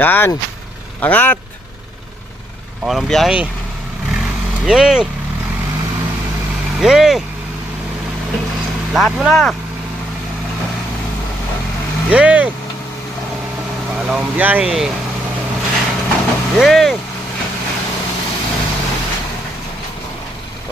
Yan. Angat. Ako ng biyahe. Yay! Yay! Lahat mo na. Yay! Pangalawang biyahe. Yay!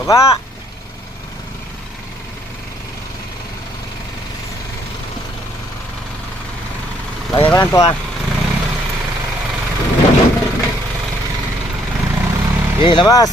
Baba! Lagay ko lang to ah. Okay, labas.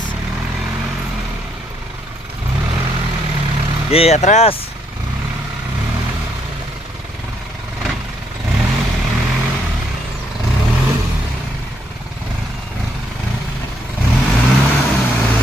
Okay, atras.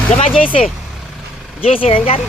Diyan JC? JC, nandyan?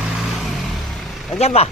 Nandyan ba?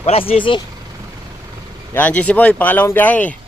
Wala JC? Yan, JC boy, pangalawang biyahe.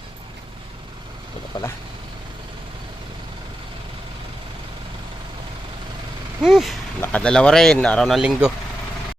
Hmm, nakadalawa rin, araw ng linggo.